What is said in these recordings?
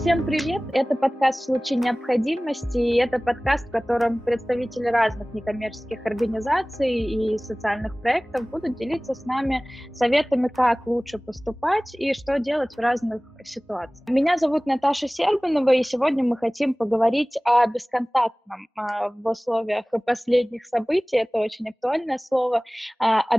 Всем привет! Это подкаст «В случае необходимости», и это подкаст, в котором представители разных некоммерческих организаций и социальных проектов будут делиться с нами советами, как лучше поступать и что делать в разных ситуациях. Меня зовут Наташа Сербинова, и сегодня мы хотим поговорить о бесконтактном а, в условиях последних событий, это очень актуальное слово, а, о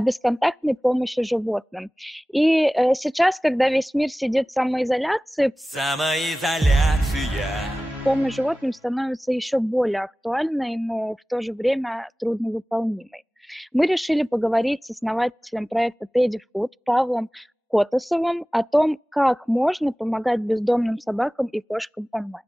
бесконтактной помощи животным. И э, сейчас, когда весь мир сидит в самоизоляции, самоизоляции изоляция. Помощь животным становится еще более актуальной, но в то же время трудновыполнимой. Мы решили поговорить с основателем проекта Teddy Food Павлом Котосовым о том, как можно помогать бездомным собакам и кошкам онлайн.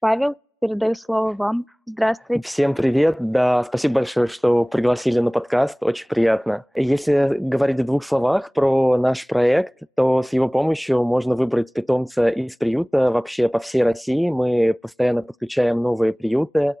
Павел, передаю слово вам. Здравствуйте. Всем привет. Да, спасибо большое, что пригласили на подкаст. Очень приятно. Если говорить в двух словах про наш проект, то с его помощью можно выбрать питомца из приюта вообще по всей России. Мы постоянно подключаем новые приюты.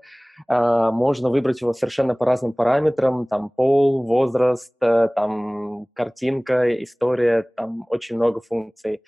А, можно выбрать его совершенно по разным параметрам, там пол, возраст, э, там картинка, история, там очень много функций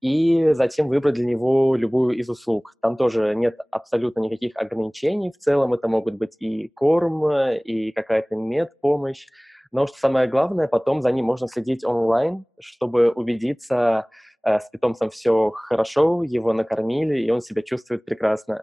и затем выбрать для него любую из услуг. Там тоже нет абсолютно никаких ограничений. В целом это могут быть и корм, и какая-то медпомощь. Но что самое главное, потом за ним можно следить онлайн, чтобы убедиться, э, с питомцем все хорошо, его накормили, и он себя чувствует прекрасно.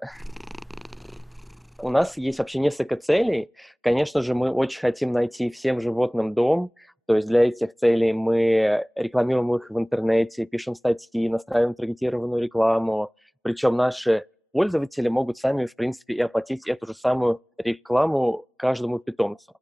У нас есть вообще несколько целей. Конечно же, мы очень хотим найти всем животным дом, то есть для этих целей мы рекламируем их в интернете, пишем статьи, настраиваем таргетированную рекламу. Причем наши пользователи могут сами, в принципе, и оплатить эту же самую рекламу каждому питомцу.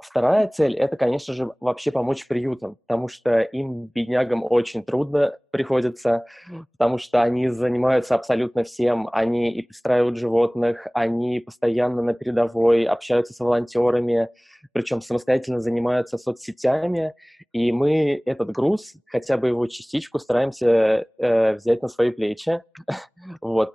Вторая цель – это, конечно же, вообще помочь приютам, потому что им, беднягам, очень трудно приходится, потому что они занимаются абсолютно всем. Они и пристраивают животных, они постоянно на передовой, общаются с волонтерами, причем самостоятельно занимаются соцсетями. И мы этот груз, хотя бы его частичку, стараемся э, взять на свои плечи. вот,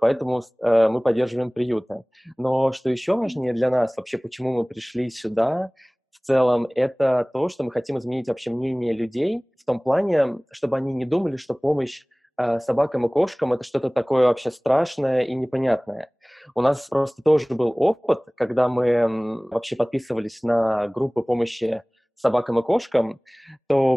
поэтому э, мы поддерживаем приюты. Но что еще важнее для нас, вообще, почему мы пришли сюда – в целом, это то, что мы хотим изменить вообще мнение людей в том плане, чтобы они не думали, что помощь э, собакам и кошкам это что-то такое вообще страшное и непонятное. У нас просто тоже был опыт, когда мы вообще подписывались на группы помощи собакам и кошкам, то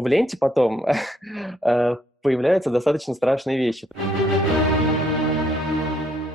в ленте потом э, появляются достаточно страшные вещи.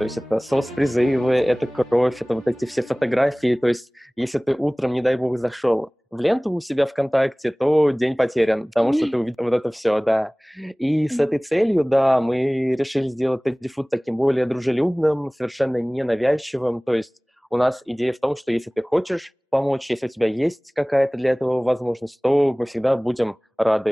Есть это соцпризывы, это кровь, это вот эти все фотографии. То есть если ты утром, не дай бог, зашел в ленту у себя ВКонтакте, то день потерян, потому что ты увидел вот это все, да. И с этой целью, да, мы решили сделать Teddy Food таким более дружелюбным, совершенно ненавязчивым. То есть у нас идея в том, что если ты хочешь помочь, если у тебя есть какая-то для этого возможность, то мы всегда будем рады.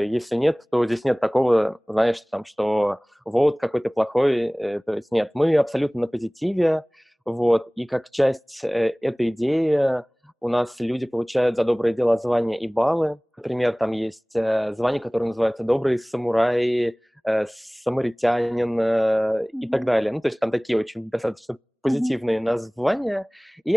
Если нет, то здесь нет такого, знаешь, там, что вот какой то плохой. Э, то есть нет, мы абсолютно на позитиве, вот, и как часть э, этой идеи у нас люди получают за доброе дело звания и баллы. Например, там есть э, звания, которые называются «Добрые самураи», э, «Самаритянин» э, и так далее. Ну, то есть там такие очень достаточно позитивные названия, и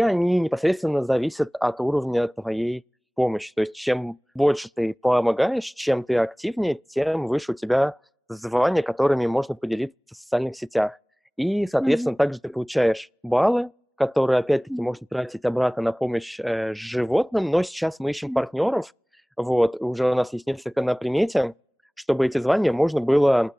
они непосредственно зависят от уровня твоей помощи. То есть чем больше ты помогаешь, чем ты активнее, тем выше у тебя звания, которыми можно поделиться в социальных сетях. И, соответственно, mm-hmm. также ты получаешь баллы, которые, опять-таки, можно тратить обратно на помощь э, животным, но сейчас мы ищем партнеров, вот, уже у нас есть несколько на примете, чтобы эти звания можно было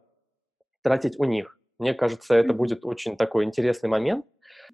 тратить у них. Мне кажется, это будет очень такой интересный момент.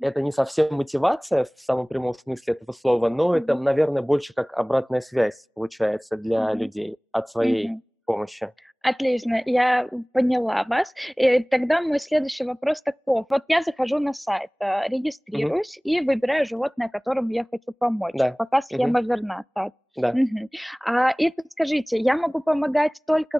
Это не совсем мотивация в самом прямом смысле этого слова, но это, наверное, больше как обратная связь получается для людей от своей помощи. Отлично, я поняла вас. И тогда мой следующий вопрос такой. Вот я захожу на сайт, э, регистрируюсь угу. и выбираю животное, которому я хочу помочь. Да. Пока схема угу. верна. Так. Да. Угу. А, и скажите, я могу помогать только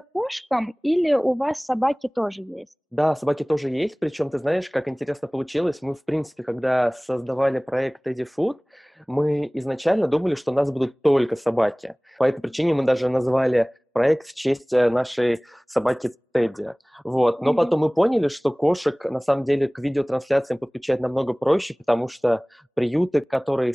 кошкам или у вас собаки тоже есть? Да, собаки тоже есть. Причем, ты знаешь, как интересно получилось. Мы, в принципе, когда создавали проект Teddy Food, мы изначально думали, что у нас будут только собаки. По этой причине мы даже назвали проект в честь э, нашей собаки Тедди. Вот. Но mm-hmm. потом мы поняли, что кошек на самом деле к видеотрансляциям подключать намного проще, потому что приюты, которые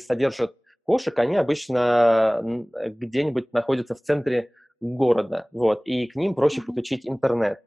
содержат кошек, они обычно где-нибудь находятся в центре города, вот, и к ним проще подключить интернет.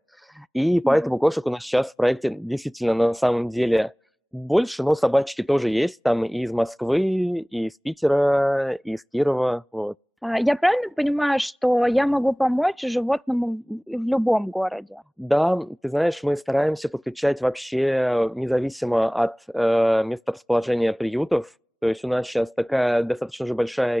И поэтому кошек у нас сейчас в проекте действительно на самом деле больше, но собачки тоже есть, там и из Москвы, и из Питера, и из Кирова, вот. А, я правильно понимаю, что я могу помочь животному в любом городе? Да, ты знаешь, мы стараемся подключать вообще независимо от э, места расположения приютов. То есть у нас сейчас такая достаточно же большая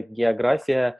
география,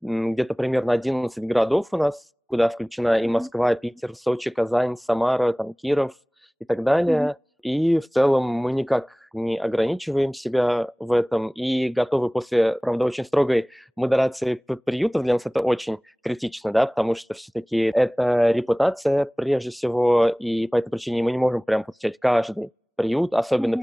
где-то примерно 11 городов у нас, куда включена и Москва, Питер, Сочи, Казань, Самара, там, Киров и так далее. Mm-hmm. И в целом мы никак не ограничиваем себя в этом и готовы после, правда, очень строгой модерации приютов, для нас это очень критично, да, потому что все-таки это репутация прежде всего, и по этой причине мы не можем прям подключать каждый приют, особенно mm-hmm.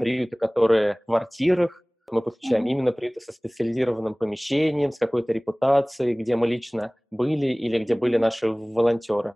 приюты, которые в квартирах, мы подключаем mm-hmm. именно приюты со специализированным помещением, с какой-то репутацией, где мы лично были или где были наши волонтеры.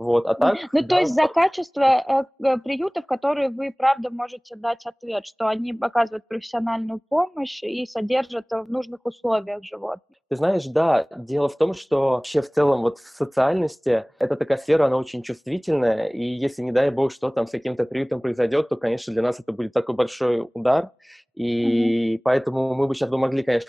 Вот, а так, ну, да, то есть за качество э, приютов, которые вы, правда, можете дать ответ, что они оказывают профессиональную помощь и содержат в нужных условиях животных. Ты знаешь, да, дело в том, что вообще в целом вот в социальности эта такая сфера, она очень чувствительная, и если, не дай бог, что там с каким-то приютом произойдет, то, конечно, для нас это будет такой большой удар, и mm-hmm. поэтому мы бы сейчас бы могли, конечно,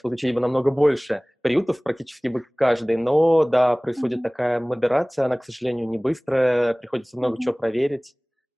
получить бы намного больше приютов, практически бы каждый, но, да, происходит mm-hmm. такая модерация, она, к сожалению, не быстро, приходится много mm-hmm. чего проверить.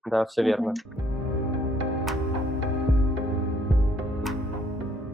Да, все mm-hmm. верно.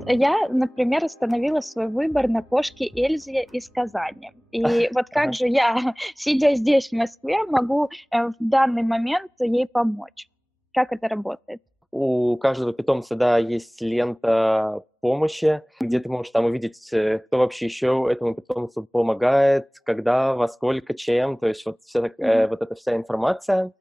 Я, например, остановила свой выбор на кошке Эльзе из Казани. И вот как же я, сидя здесь, в Москве, могу э, в данный момент ей помочь? Как это работает? У каждого питомца, да, есть лента помощи, где ты можешь там увидеть, э, кто вообще еще этому питомцу помогает, когда, во сколько, чем, то есть вот, вся, э, вот эта вся информация.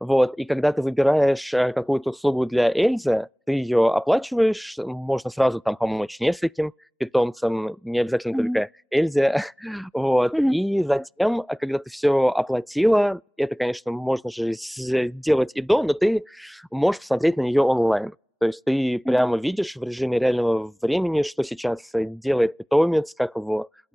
Вот. И когда ты выбираешь э, какую-то услугу для Эльзы, ты ее оплачиваешь, можно сразу там помочь нескольким питомцам, не обязательно mm-hmm. только Эльзе. вот. Mm-hmm. И затем, а когда ты все оплатила, это, конечно, можно же сделать и до, но ты можешь посмотреть на нее онлайн. То есть ты прямо видишь в режиме реального времени, что сейчас делает питомец, как его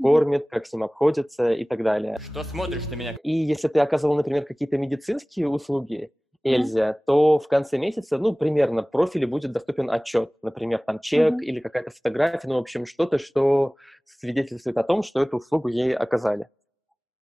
кормит, как с ним обходится и так далее. Что смотришь на меня? И если ты оказывал, например, какие-то медицинские услуги, Эльзе, mm-hmm. то в конце месяца, ну, примерно, в профиле будет доступен отчет, например, там чек mm-hmm. или какая-то фотография, ну, в общем, что-то, что свидетельствует о том, что эту услугу ей оказали.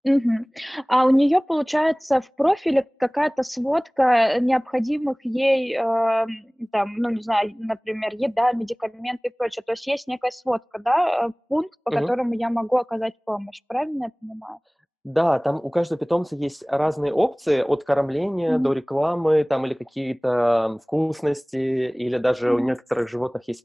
Мгм. А у нее получается в профиле какая-то сводка необходимых ей, эм, там, ну, не знаю, например, еда, медикаменты и прочее. То есть есть некая сводка, да, э, пункт, по Мгм. которому я могу оказать помощь. Правильно я понимаю? Да, там у каждого питомца есть разные опции, от кормления до рекламы, там или какие-то вкусности, или даже у некоторых животных есть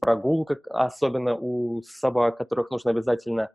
прогулка, особенно у собак, которых нужно обязательно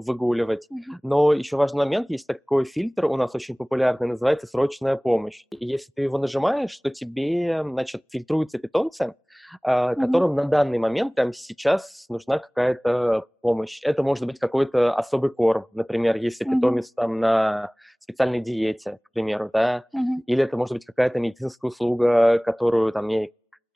выгуливать. Но еще важный момент, есть такой фильтр у нас очень популярный, называется срочная помощь. И если ты его нажимаешь, то тебе, значит, фильтруются питомцы, а, которым mm-hmm. на данный момент, прямо сейчас, нужна какая-то помощь. Это может быть какой-то особый корм, например, если mm-hmm. питомец там на специальной диете, к примеру, да, mm-hmm. или это может быть какая-то медицинская услуга, которую там ей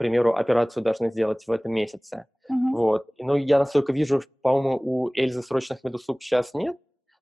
примеру, операцию должны сделать в этом месяце. Uh-huh. Вот. Ну, я, насколько вижу, по-моему, у Эльзы срочных медуслуг сейчас нет,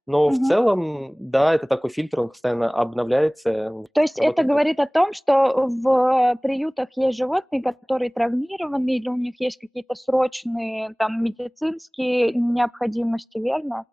но uh-huh. в целом, да, это такой фильтр, он постоянно обновляется. То есть это говорит о том, что в приютах есть животные, которые травмированы, или у них есть какие-то срочные там медицинские необходимости, верно?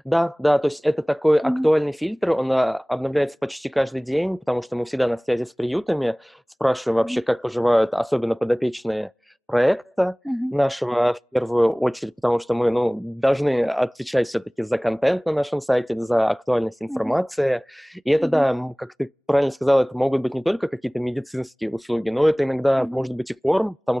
Да, да, то есть это такой mm-hmm. актуальный фильтр, он а, обновляется почти каждый день, потому что мы всегда на связи с приютами, спрашиваем вообще, как поживают особенно подопечные проекта mm-hmm. нашего в первую очередь, потому что мы ну, должны отвечать все-таки за контент на нашем сайте, за актуальность информации. Mm-hmm. И это, да, как ты правильно сказал, это могут быть не только какие-то медицинские услуги, но это иногда mm-hmm. может быть и корм, потому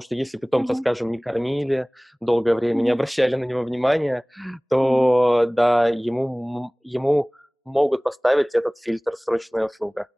что если питомца, mm-hmm. скажем, не кормили долгое время, не обращали на него внимания, то, mm-hmm. да, ему, ему могут поставить этот фильтр «срочная услуга».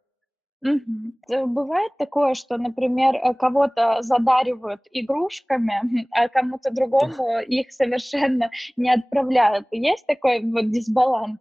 Мгм. Бывает такое, что, например, э, кого-то задаривают игрушками, а кому-то другому их совершенно не отправляют. Есть такой вот дисбаланс?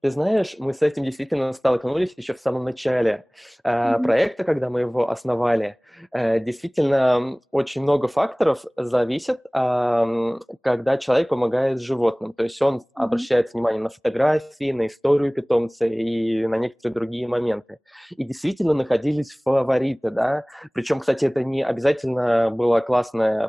Ты знаешь, мы с этим действительно столкнулись еще в самом начале э, проекта, когда мы его основали. Э, действительно, очень много факторов зависит, э, когда человек помогает животным. То есть он обращает внимание на фотографии, на историю питомца и на некоторые другие моменты. И действительно находились фавориты, да. Причем, кстати, это не обязательно была классная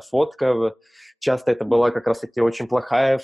фотка, часто это была как раз-таки очень плохая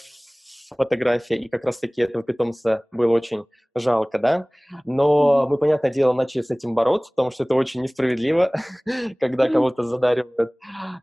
фотография, и как раз-таки этого питомца было очень жалко, да. Но мы, понятное дело, начали с этим бороться, потому что это очень несправедливо, когда кого-то задаривают.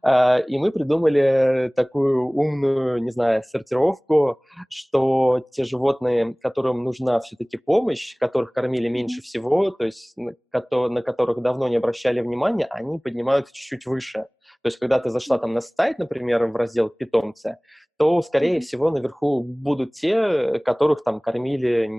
А, и мы придумали такую умную, не знаю, сортировку, что те животные, которым нужна все-таки помощь, которых кормили меньше всего, то есть на которых давно не обращали внимания, они поднимаются чуть-чуть выше. То есть, когда ты зашла там на сайт, например, в раздел питомцы, то, скорее всего, наверху будут те, которых там кормили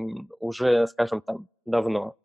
уже, скажем, там давно.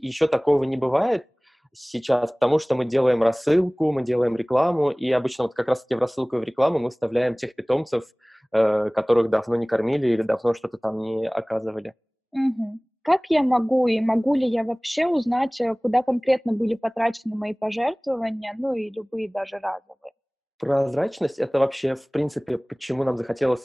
Еще такого не бывает сейчас, потому что мы делаем рассылку, мы делаем рекламу, и обычно вот как раз-таки в рассылку и в рекламу мы вставляем тех питомцев, э, которых давно не кормили или давно что-то там не оказывали. Угу. Как я могу и могу ли я вообще узнать, э, куда конкретно были потрачены мои пожертвования, ну и любые даже разовые? Прозрачность — это вообще, в принципе, почему нам захотелось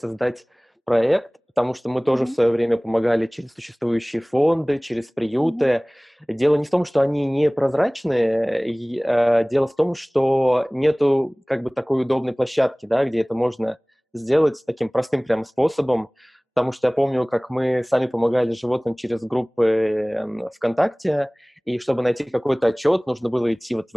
создать проект, потому что мы тоже mm-hmm. в свое время помогали через существующие фонды, через приюты. Mm-hmm. Дело не в том, что они не прозрачные, и, э, дело в том, что нету как бы такой удобной площадки, да, где это можно сделать таким простым прям способом потому что я помню, как мы сами помогали животным через группы эм, ВКонтакте, и чтобы найти какой-то отчет, нужно было идти вот в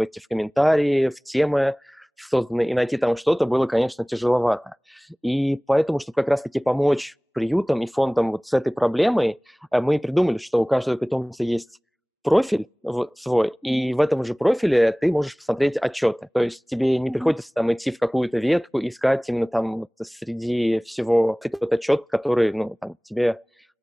эти в комментарии, в темы, созданные, и найти там что-то было, конечно, тяжеловато. И поэтому, чтобы как раз-таки помочь приютам и фондам вот с этой проблемой, э, мы придумали, что у каждого питомца есть профиль свой, и в этом же профиле ты можешь посмотреть отчеты. То есть тебе не приходится там идти в какую-то ветку, искать именно там вот среди всего тот отчет, который ну, там, тебе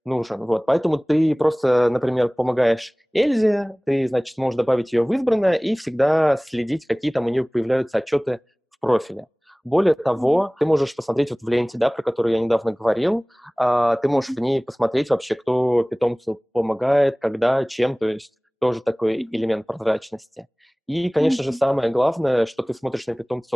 нужен. Вот. Поэтому ты просто, например, помогаешь Эльзе, ты, значит, можешь добавить ее в избранное и всегда следить, какие там у нее появляются отчеты в профиле. Более того, ты можешь посмотреть вот в ленте, да, про которую я недавно говорил, а, ты можешь в ней посмотреть вообще, кто питомцу помогает, когда, чем, то есть тоже такой элемент прозрачности. И, конечно же, самое главное, что ты смотришь на питомца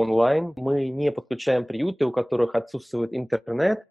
онлайн. Мы не подключаем приюты, у которых отсутствует интернет,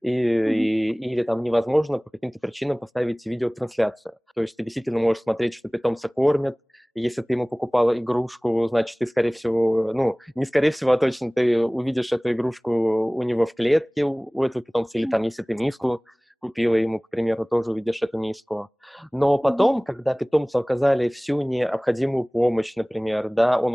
и, и, или там невозможно по каким-то причинам поставить видеотрансляцию. То есть ты действительно можешь смотреть, что питомца кормят. Если ты ему покупала игрушку, значит, ты, скорее всего, ну, не скорее всего, а точно ты увидишь эту игрушку у него в клетке, у этого питомца, или там, если ты миску купила ему, к примеру, тоже увидишь эту миску. Но потом, когда питомцу оказали всю необходимую помощь, например, да, он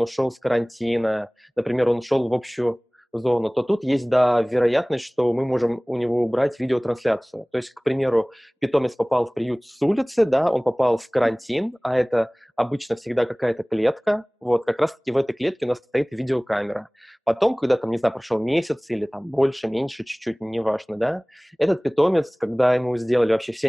ушел с карантина, например, он ушел в общую зону, то тут есть, да, вероятность, что мы можем у него убрать видеотрансляцию. То есть, к примеру, питомец попал в приют с улицы, да, он попал в карантин, а это обычно всегда какая-то клетка, вот, как раз-таки в этой клетке у нас стоит видеокамера. Потом, когда там, не знаю, прошел месяц или там больше, меньше, чуть-чуть, неважно, да, этот питомец, когда ему сделали вообще все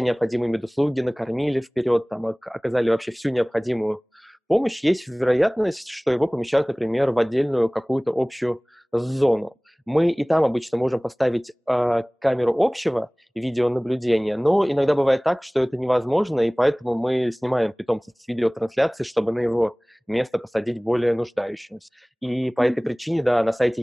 необходимые медуслуги, накормили вперед, там, оказали вообще всю необходимую помощь, есть вероятность, что его помещают, например, в отдельную какую-то общую зону. Мы и там обычно можем поставить э, камеру общего видеонаблюдения, но иногда бывает так, что это невозможно, и поэтому мы снимаем питомца с видеотрансляции, чтобы на его место посадить более нуждающимся. И по этой причине, да, на сайте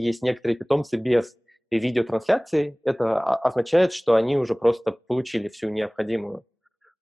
есть некоторые питомцы без видеотрансляции. Это означает, что они уже просто получили всю необходимую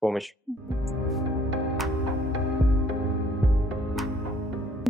помощь.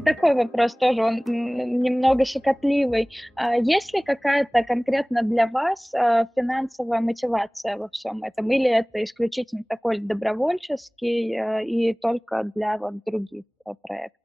Такой вопрос тоже, он немного щекотливый. А есть ли какая-то конкретно для вас а, финансовая мотивация во всем этом? Или это исключительно такой добровольческий а, и только для вот других проектов?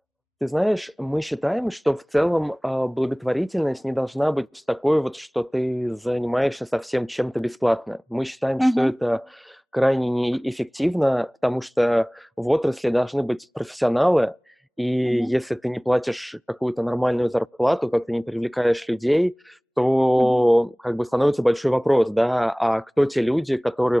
Ты знаешь, мы считаем, что в целом благотворительность не должна быть такой вот, что ты занимаешься совсем чем-то бесплатно. Мы считаем, uh-huh. что это крайне неэффективно, потому что в отрасли должны быть профессионалы, и mm-hmm. если ты не платишь какую-то нормальную зарплату, как ты не привлекаешь людей, то mm-hmm. как бы становится большой вопрос, да, а кто те люди, которые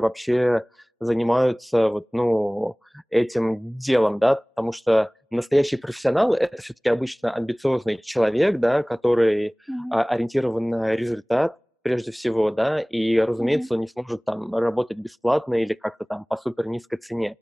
вообще занимаются вот, ну, этим делом, да, потому что настоящий профессионал — это все-таки обычно амбициозный человек, да, который mm-hmm. ориентирован на результат, прежде всего, да, и, разумеется, он не сможет там работать бесплатно или как-то там по супер низкой цене.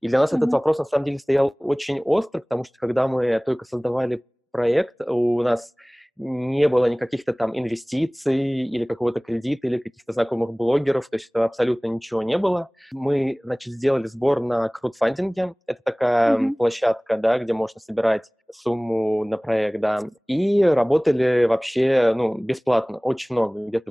И для нас mm-hmm. этот вопрос на самом деле стоял очень остро, потому что когда мы только создавали проект, у нас не было никаких-то там инвестиций или какого-то кредита или каких-то знакомых блогеров, то есть это абсолютно ничего не было. Мы, значит, сделали сбор на краудфандинге, это такая mm-hmm. площадка, да, где можно собирать сумму на проект, да, и работали вообще, ну, бесплатно, очень много, где-то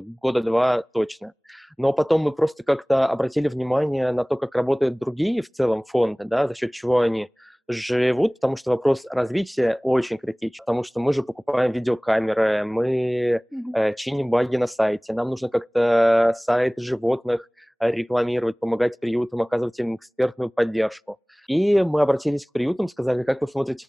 года два точно. Но потом мы просто как-то обратили внимание на то, как работают другие в целом фонды, да, за счет чего они живут, потому что вопрос развития очень критичен, потому что мы же покупаем видеокамеры, мы э, чиним баги на сайте, нам нужно как-то сайт животных рекламировать, помогать приютам, оказывать им экспертную поддержку. И мы обратились к приютам, сказали, как вы смотрите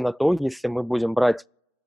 на то, если мы будем брать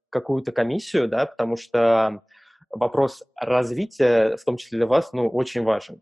какую-то комиссию, да, потому что вопрос развития, в том числе для вас, ну, очень важен.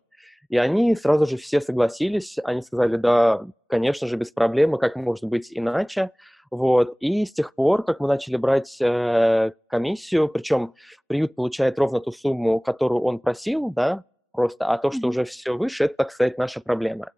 И они сразу же все согласились, они сказали, да, конечно же, без проблем, как может быть иначе. Вот. И с тех пор, как мы начали брать э, комиссию, причем приют получает ровно ту сумму, которую он просил, да, просто, а то, что уже все выше, это, так сказать, наша проблема.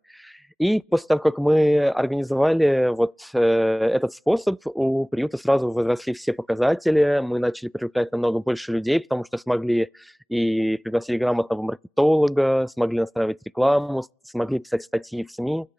И после того, как мы организовали вот э, этот способ, у приюта сразу возросли все показатели, мы начали привлекать намного больше людей, потому что смогли и пригласить грамотного маркетолога, смогли настраивать рекламу, смогли писать статьи в СМИ,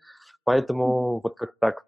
поэтому вот как так.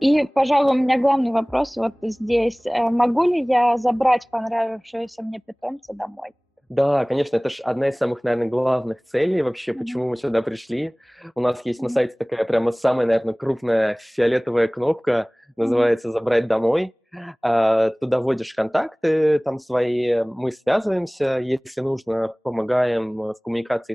И, пожалуй, у меня главный вопрос вот здесь. Э, могу ли я забрать понравившегося мне питомца домой? Да, конечно, это же одна из самых, наверное, главных целей вообще, почему мы сюда пришли. У нас есть на сайте такая прямо самая, наверное, крупная фиолетовая кнопка, называется «Забрать домой». А, туда вводишь контакты там свои, мы связываемся, если нужно, помогаем в коммуникации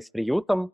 с приютом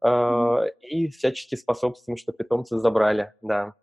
а, и всячески способствуем, что питомцы забрали, да.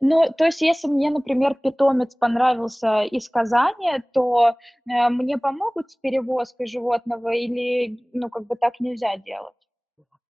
Ну, то есть, если мне, например, питомец понравился из Казани, то э, мне помогут с перевозкой животного или, ну, как бы так нельзя делать?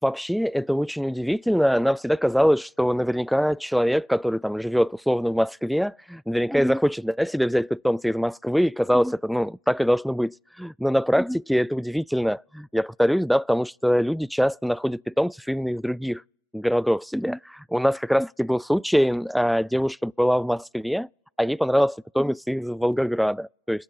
Вообще, это очень удивительно. Нам всегда казалось, что наверняка человек, который там живет условно в Москве, наверняка mm-hmm. и захочет да, себе взять питомца из Москвы, и казалось, mm-hmm. это, ну, так и должно быть. Но на практике mm-hmm. это удивительно, я повторюсь, да, потому что люди часто находят питомцев именно из других городов себе. У нас как раз-таки был случай, а, девушка была в Москве, а ей понравился питомец из Волгограда. То есть,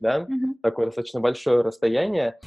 да, mm-hmm. такое достаточно большое расстояние.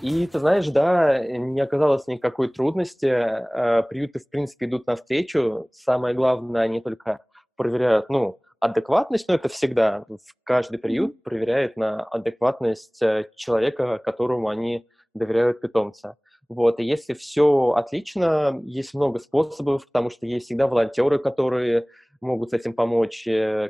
И ты знаешь, да, не оказалось никакой трудности. А, приюты, в принципе, идут навстречу. Самое главное, они только проверяют, ну, адекватность, но это всегда. Каждый приют проверяет на адекватность э, человека, которому они доверяют питомца. Вот, и если все отлично, есть много способов, потому что есть всегда волонтеры, которые могут с этим помочь, э,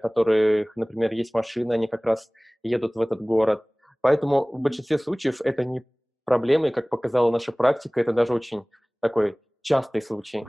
которых, например, есть машина, они как раз едут в этот город. Поэтому в большинстве случаев это не проблема, и, как показала наша практика, это даже очень такой частый случай.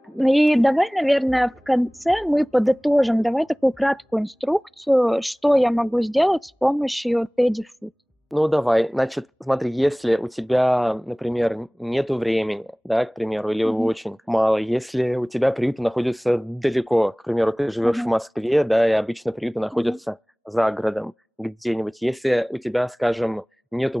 И давай, наверное, в конце мы подытожим. Давай такую краткую инструкцию, что я могу сделать с помощью Teddy Food. Ну, давай. Значит, смотри, если у тебя, например, нету времени, да, к примеру, или mm-hmm. очень мало, если у тебя приюты находятся далеко, к примеру, ты живешь mm-hmm. в Москве, да, и обычно приюты находятся mm-hmm. за городом где-нибудь, если у тебя, скажем, нету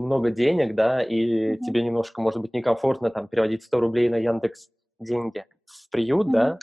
много денег, да, и mm-hmm. тебе немножко, может быть, некомфортно там переводить 100 рублей на Яндекс деньги в приют, mm-hmm. да,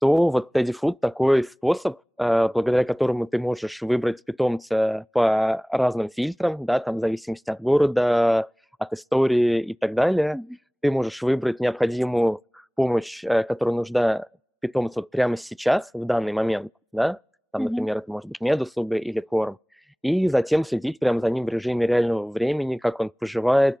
то вот Teddy Food такой способ, э, благодаря которому ты можешь выбрать питомца по разным фильтрам, да, там в зависимости от города, от истории и так далее. Mm-hmm. Ты можешь выбрать необходимую помощь, э, которая нужна питомцу вот прямо сейчас, в данный момент, да, там, mm-hmm. например, это может быть медуслуга или корм, и затем следить прямо за ним в режиме реального времени, как он поживает,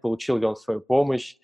получил ли он свою помощь,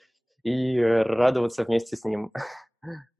и радоваться вместе с ним.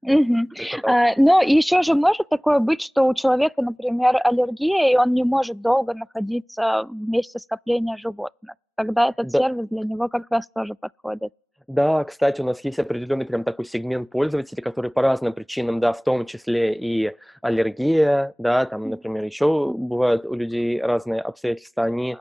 Угу. А, но еще же может такое быть, что у человека, например, аллергия, и он не может долго находиться в месте скопления животных. Тогда этот да. сервис для него как раз тоже подходит. Да, кстати, у нас есть определенный прям такой сегмент пользователей, которые по разным причинам, да, в том числе и аллергия, да, там, например, еще бывают у людей разные обстоятельства, они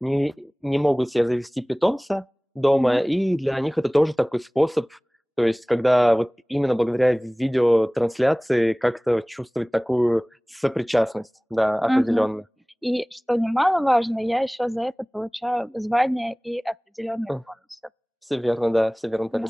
не, не могут себе завести питомца, дома, и для них это тоже такой способ То есть, когда вот именно благодаря видеотрансляции как-то чувствовать такую сопричастность, да, определенно. Угу. И что немаловажно, я еще за это получаю звание и определенные бонусы. Все верно, да, все верно ты.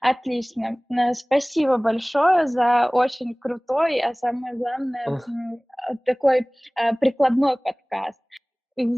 Отлично. Э, спасибо большое за очень крутой, а самое главное, такой э, прикладной подкаст.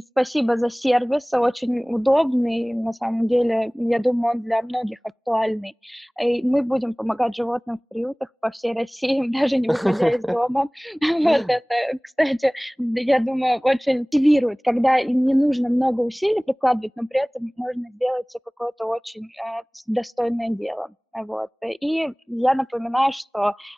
Спасибо за сервис, очень удобный, на самом деле, я думаю, он для многих актуальный. И мы будем помогать животным в приютах по всей России, даже не выходя из дома. Вот это, кстати, я думаю, очень мотивирует, когда им не нужно много усилий прикладывать, но при этом можно сделать все какое-то очень э, достойное дело. Вот. И я напоминаю, что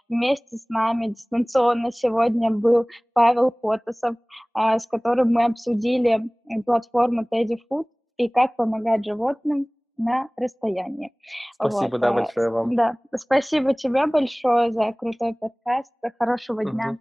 вместе с нами дистанционно сегодня был Павел Потасов, э, с которым мы обсудили обсудили платформу Teddy Food и как помогать животным на расстоянии. Спасибо, вот. да, большое вам. Да, спасибо тебе большое за крутой подкаст. Хорошего дня.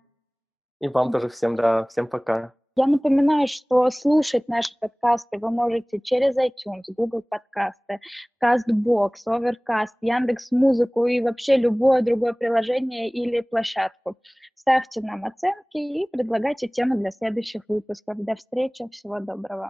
И вам тоже всем, да, всем пока. Я напоминаю, что слушать наши подкасты вы можете через iTunes, Google подкасты, CastBox, Overcast, Яндекс Музыку и вообще любое другое приложение или площадку. Ставьте нам оценки и предлагайте темы для следующих выпусков. До встречи, всего доброго.